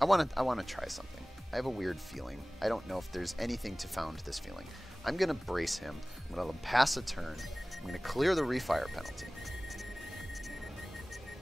I want to I want to try something. I have a weird feeling. I don't know if there's anything to found this feeling. I'm going to brace him. I'm going to pass a turn. I'm going to clear the refire penalty.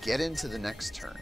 Get into the next turn.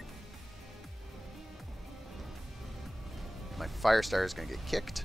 My fire star is going to get kicked.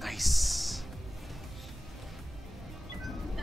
Nice.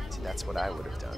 See, that's what I would have done.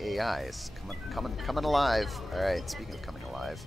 Detected. The AI is coming, coming, coming alive. All right. Speaking of coming alive,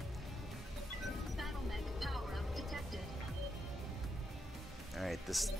all right. This,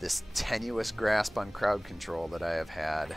this tenuous grasp on crowd control that I have had,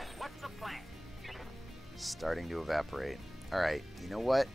starting to evaporate. All right. You know what?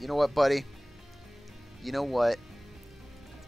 You know what, buddy? You know what?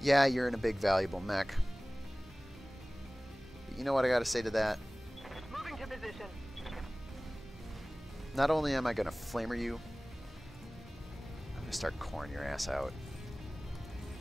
Yeah, you're in a big valuable mech. But you know what I got to say to that? Moving to position. Not only am I going to flamer you, I'm going to start coring your ass out.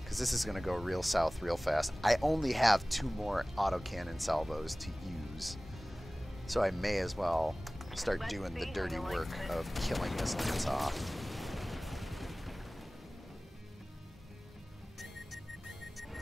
Because this is going to go real south real fast. I only have two more autocannon salvos to use. So I may as well start doing the dirty work of killing this lance off.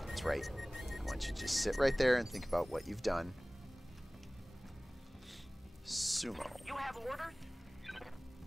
That's right. I want you to just sit right there and think about what you've done. Sumo. You have orders?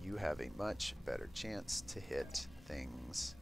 You have a much better chance to hit things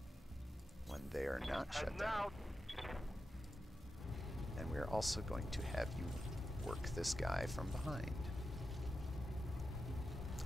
when they are not shut And down. And we're also going to have you work this guy from behind.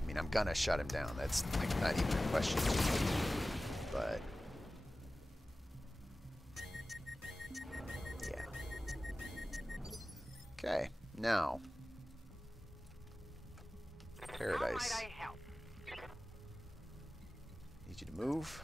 I mean, I'm gonna shut him down. That's like not even a question. But yeah. Okay, now paradise. You to move.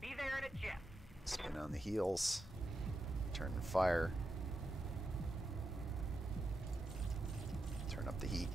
Be there in a jiff. Spin on the heels. Turn and fire. Turn up the heat.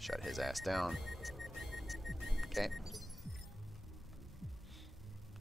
Shut his ass down. Okay.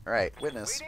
Alright, witness.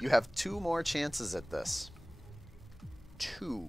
Waiting for orders. You have two more chances at this. Two.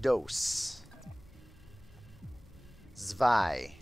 Dos. Zwei.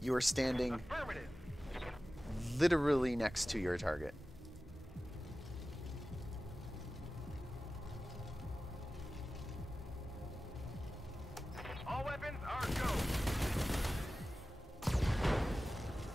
You are standing literally next to your target. All weapons are go.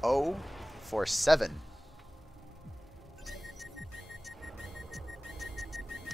Oh for seven.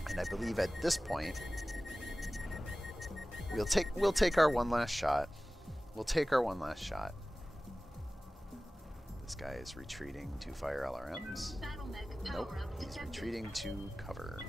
And I believe at this point we'll take we'll take our one last shot. We'll take our one last shot. This guy is retreating to fire LRMs. Nope, he's retreating to cover.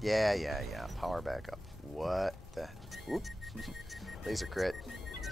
Yeah, yeah, yeah. Power back up. What the? Whoop. Laser crit.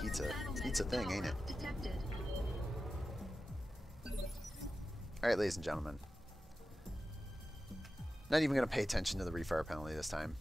Heat's a a thing, ain't it? Up detected. All right, ladies and gentlemen. Not even gonna pay attention to the refire penalty this time.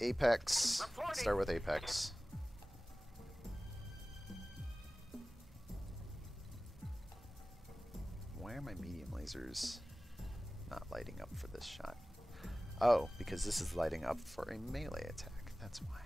Apex. Reporting. Start with Apex. Why are my medium lasers not lighting up for this shot? Oh, because this is lighting up for a melee attack. That's why.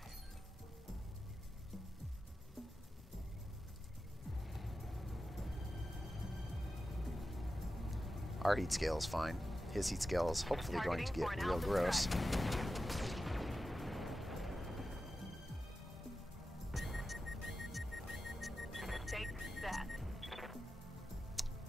Our heat scale is fine. His heat scale is hopefully going to get real gross.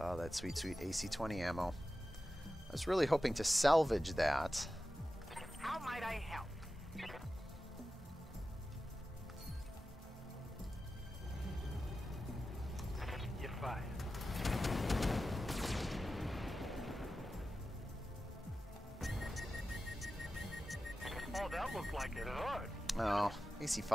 Oh, that sweet, sweet AC-20 ammo. I was really hoping to salvage that.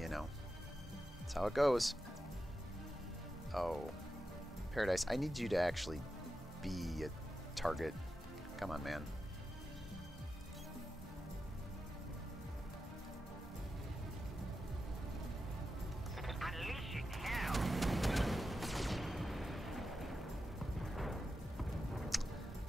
you know, that's how it goes. Oh, Paradise, I need you to actually be a target. Come on, man.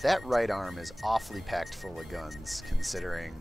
That right arm is awfully packed full of guns, considering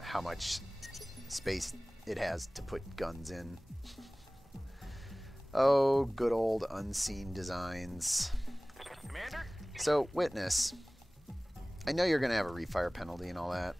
how much space it has to put guns in. Oh, good old unseen designs. Commander? So, Witness, I know you're going to have a refire penalty and all that.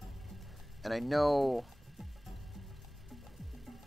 And I know.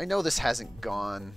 I know this hasn't gone,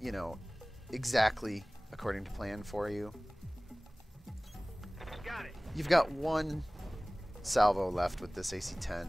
you know, exactly according to plan for you. You've got one salvo left with this AC-10.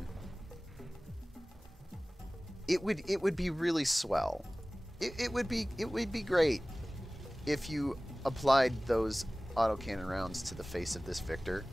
It would it would be really swell. It, it would be it would be great if you applied those autocannon rounds to the face of this Victor,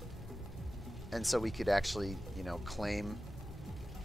and so we could actually you know claim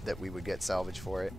that we would get salvage for it.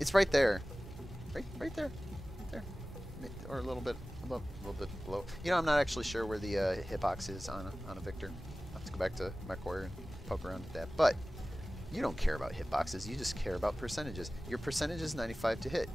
It's right there, right right there. Or a little bit above, a little bit below. You know, I'm not actually sure where the uh, hitbox is on a, on a Victor. I'll have to go back to my MechWarrior and poke around at that. But you don't care about hitboxes. You just care about percentages. Your percentage is 95 to hit.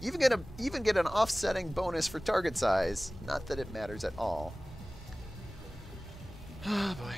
You even get a even get an offsetting bonus for target size. Not that it matters at all. Oh boy.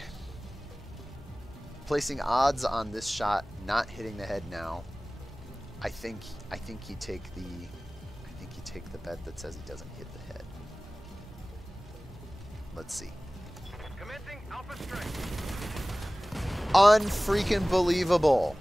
Placing odds on this shot not hitting the head now. I think I think you take the take the bet that says he doesn't hit the head. Let's see. Commencing Alpha Strike. Unfreaking believable.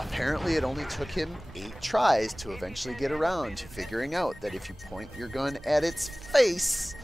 Apparently, it only took him eight tries to eventually get around to figuring out that if you point your gun at its face,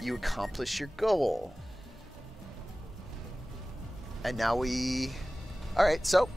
you accomplish your goal. And now we. Alright, so.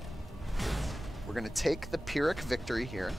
We're going to take the Pyrrhic victory here.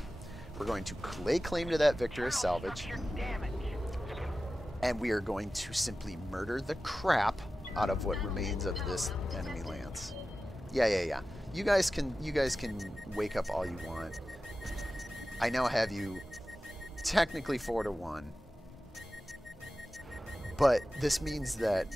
We're going to lay claim to that victory as salvage. And we are going to simply murder the crap out of what remains of this enemy lance. Yeah, yeah, yeah. You guys can you guys can wake up all you want. I now have you technically four to one. But this means that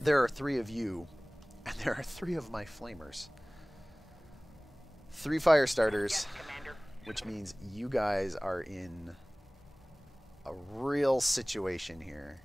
there are three of you, and there are three of my flamers. Three fire starters, Yes, which means you guys are in a real situation here.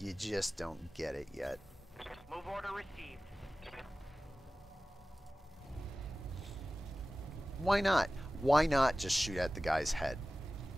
You just don't get it yet. Move order received. Why not? Why not just shoot at the guy's head?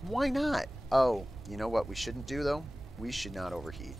Why not? Oh, you know what we shouldn't do though? We should not overheat.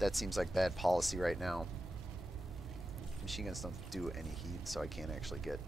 That seems like bad policy right now. Machine guns don't do any heat, so I can't actually get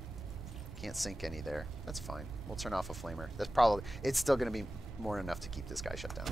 can't sink any there. That's fine. We'll turn off a flamer. That's probably it's still gonna be more than enough to keep this guy shut down.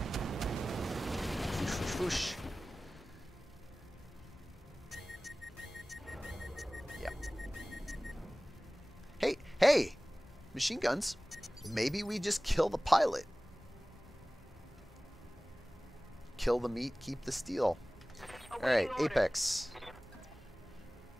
Whoosh, whoosh, whoosh. Yep. Hey, hey! Machine guns. Maybe we just kill the pilot. Kill the meat, keep the steel. Alright. Apex.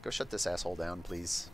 Go shut this asshole down, please.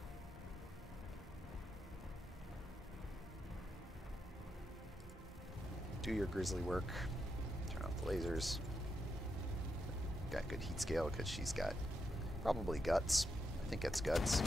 Do your grizzly work. Turn off the lasers. Got good heat scale because she's got probably guts. I think it's guts.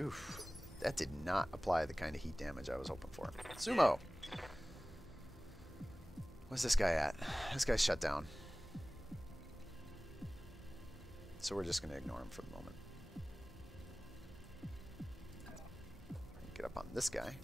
Oof. That did not apply the kind of heat damage I was hoping for. Sumo! Where's this guy at? This guy's shut down. So we're just going to ignore him for the moment. Get up on this guy.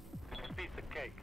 Piece of cake.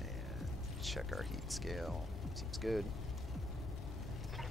And check our heat scale. Seems good.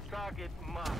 Target marked.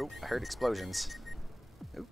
Oh, I heard explosions. Oop.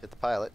Hit the pilot.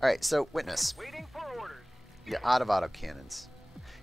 Alright, so witness. Waiting for orders. You're out of auto cannons.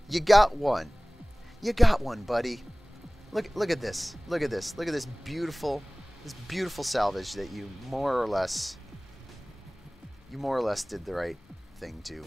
You got one. You got one, buddy. Look look at this. Look at this. Look at this beautiful this beautiful salvage that you more or less you more or less did the right thing to.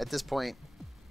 At this point,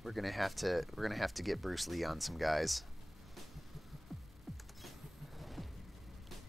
we're gonna have to we're gonna have to get Bruce Lee on some guys.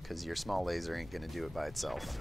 Cause your small laser ain't gonna do it by itself.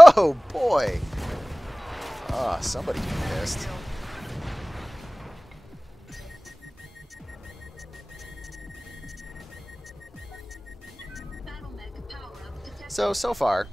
Oh boy! Ah, somebody pissed. Battle mech power up detected. So so far,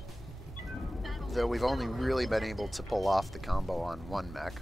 though we've only really been able to pull off the combo on one mech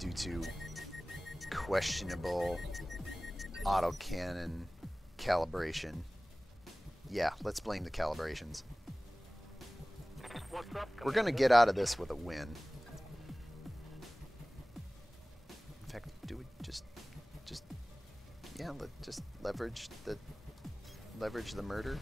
due to questionable autocannon calibration. Yeah, let's blame the calibrations. Up, We're gonna get out of this with a win. In fact, do we just, just, yeah, let just leverage the, leverage the murder.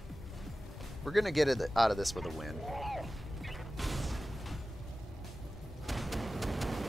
We're gonna get it out of this with a win.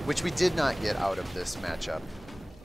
Which we did not get out of this matchup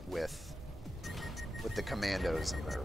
with, with the commandos and the,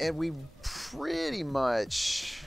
and we pretty much,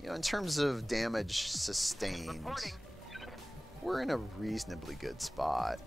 you know, in terms of damage sustained, Reporting. we're in a reasonably good spot.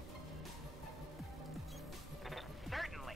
Certainly.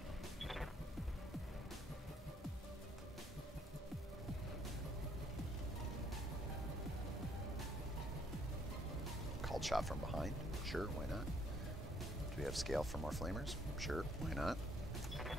Called shot from behind? Sure, why not? Do we have scale for more flamers? Sure, why not?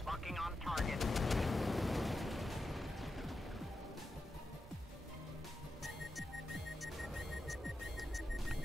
Locking on target.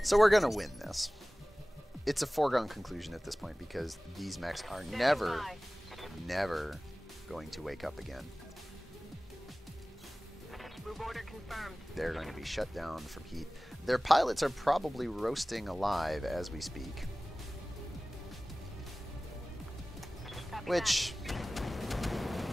So we're gonna win this. It's a foregone conclusion at this point because these mechs are never, never going to wake up again. Move order confirmed. They're going to be shut down from heat. Their pilots are probably roasting alive as we speak, which,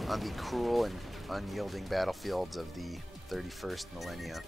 on the cruel and unyielding battlefields of the 31st millennia,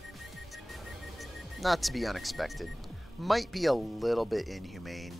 not to be unexpected, might be a little bit inhumane.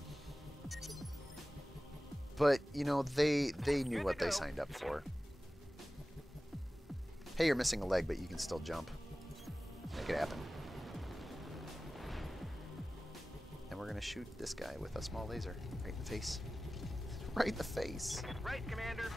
But you know they they knew what they signed up for. Hey, you're missing a leg, but you can still jump. Make it happen. And we're gonna shoot this guy with a small laser right in the face. Right in the face. Right, Commander.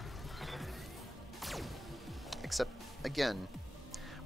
Except, again,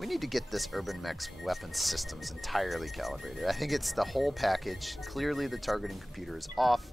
we need to get this Urban Mech's weapon systems entirely calibrated. I think it's the whole package. Clearly, the targeting computer is off.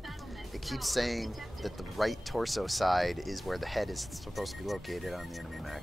It keeps saying that the right torso side is where the head is supposed to be located on the enemy mech.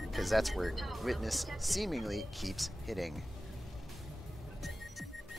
Because that's where Witness seemingly keeps hitting.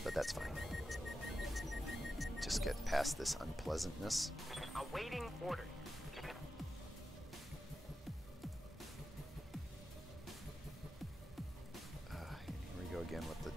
But that's fine. Just get past this unpleasantness. Awaiting orders.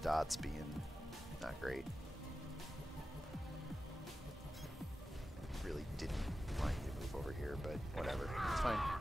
Dots being not great. Really didn't want you to move over here, but whatever. It's fine.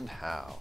And how?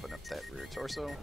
Putting up that rear torso.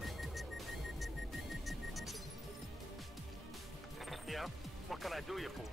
Yeah? What can I do you for?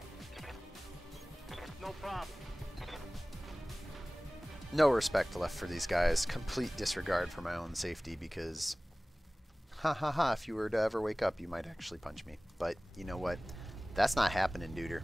No problem. No respect left for these guys. Complete disregard for my own safety because, ha ha ha, if you were to ever wake up, you might actually punch me. But you know what? That's not happening, duder.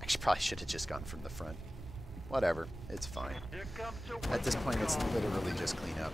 Actually, probably should have just gone from the front. Whatever. It's fine. Here comes your At this point, it's literally just cleanup.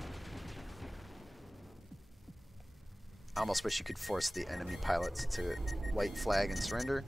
I almost wish you could force the enemy pilots to white flag and surrender.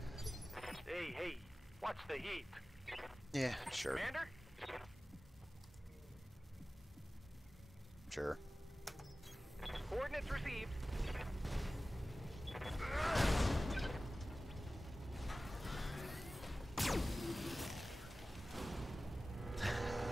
Hey, hey, watch the heat. Yeah, sure, Commander? sure. Coordinates received.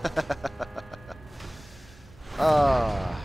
Ah,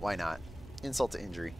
why not? Insult to injury.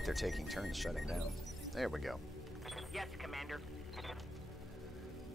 Think they're taking turns shutting down. There we go. Yes, Commander.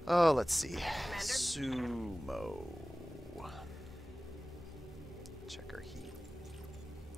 Oh, let's see. Sumo. Check our heat.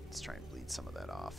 Let's try and bleed some of that off.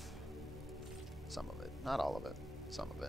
Some of it. Not all of it. Some of it.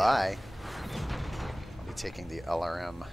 I'll be taking the LRM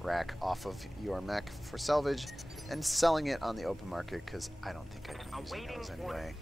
rack off of your mech for salvage and selling it on the open market because I don't think I'd be using those anyway.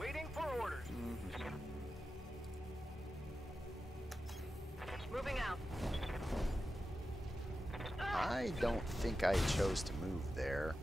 Waiting for orders. Mm-hmm. Moving out. I don't think I chose to move there.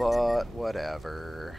But whatever.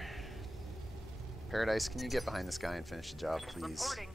Paradise, can you get behind this guy and finish the job, please? Reporting.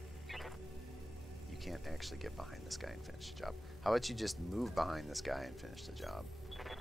You can't actually get behind this guy and finish the job. How about you just move behind this guy and finish the job?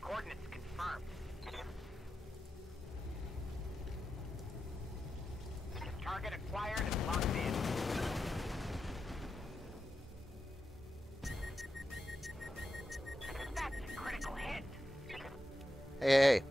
Coordinates confirmed. Target acquired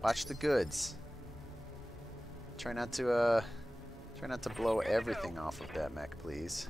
watch the goods. Try not to, uh, try not to blow everything off of that mech, please.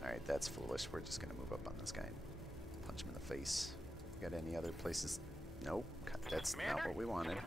Alright, that's foolish. We're just gonna move up on this guy and punch him in the face. Got any other places? Nope, that's not what we wanted.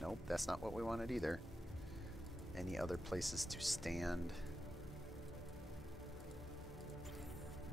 Nope, that's not what we wanted either. Any other places to stand?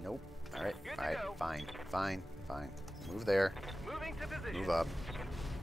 Nope. Alright, alright, fine, fine, fine. Move there. Moving to position. Move up.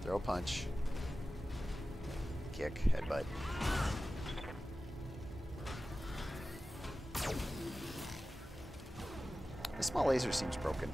Throw a punch. Kick. Headbutt. The small laser seems broken.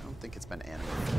I don't think it's been animated.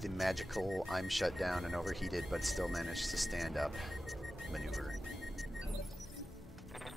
The magical I'm shut down and overheated but still managed to stand up maneuver.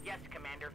Yes, Commander.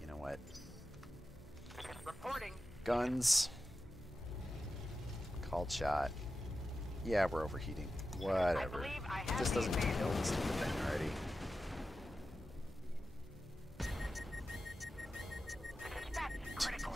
You know what? Reporting. Guns. Called shot. Yeah, we're overheating. Whatever. believe I This doesn't kill this stupid thing already.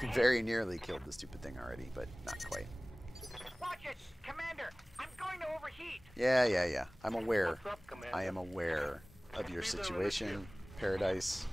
very nearly killed the stupid thing already, but not quite. Watch it, Commander. I'm going to overheat. Yeah, yeah, yeah. I'm aware. Up? I am aware of your Be there in a situation. Paradise.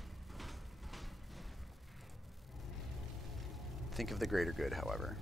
Think of the greater good, however.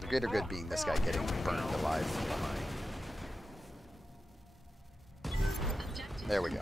The greater good being this guy getting burned alive from behind. There we go.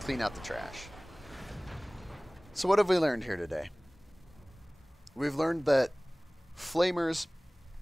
Clean out the trash. So what have we learned here today? We've learned that flamers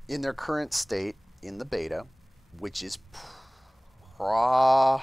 in their current state in the beta, which is pro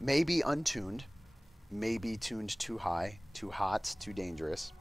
maybe untuned, maybe tuned too high, too hot, too dangerous,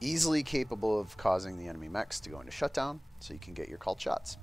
easily capable of causing the enemy mechs to go into shutdown so you can get your called shots.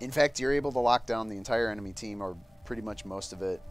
In fact, you're able to lock down the entire enemy team or pretty much most of it.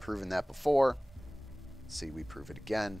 Proven that before. See, we prove it again.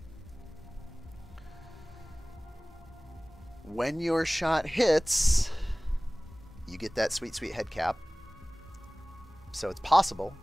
When your shot hits, you get that sweet, sweet head cap. So it's possible.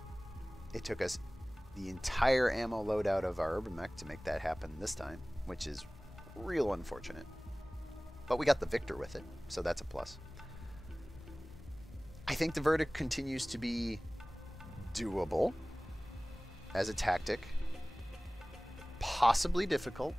It took us the entire ammo loadout of our Urban Mech to make that happen this time, which is real unfortunate. But we got the victor with it, so that's a plus. I think the verdict continues to be doable as a tactic, possibly difficult,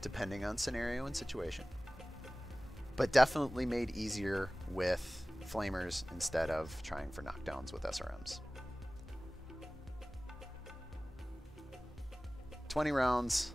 depending on scenario and situation, but definitely made easier with flamers instead of trying for knockdowns with SRMs. 20 rounds,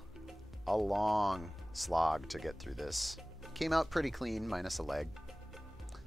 a long slog to get through this. Came out pretty clean, minus a leg.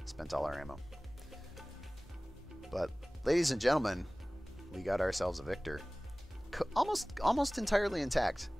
Spent all our ammo. But, ladies and gentlemen, we got ourselves a victor. Almost, almost entirely intact.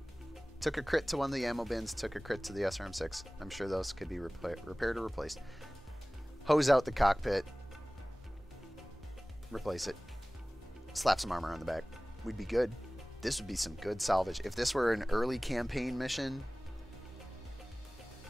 Took a crit to one of the ammo bins. Took a crit to the SRM6. I'm sure those could be repla- repaired or replaced. Hose out the cockpit. Replace it. Slap some armor on the back. We'd be good. This would be some good salvage. If this were an early campaign mission,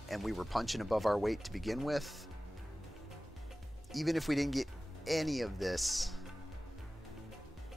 and we were punching above our weight to begin with, even if we didn't get any of this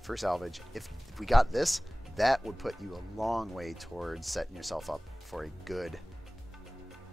for salvage, if, if we got this, that would put you a long way towards setting yourself up for a good,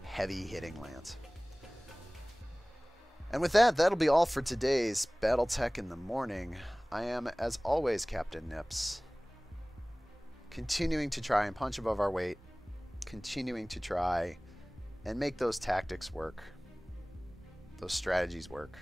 heavy hitting lance. And with that, that'll be all for today's Battletech in the morning. I am, as always, Captain Nips. Continuing to try and punch above our weight. Continuing to try and make those tactics work. Those strategies work.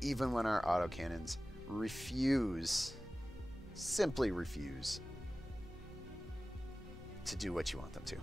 Even when our autocannons refuse, simply refuse, to do what you want them to.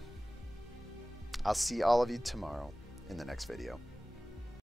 I'll see all of you tomorrow in the next video.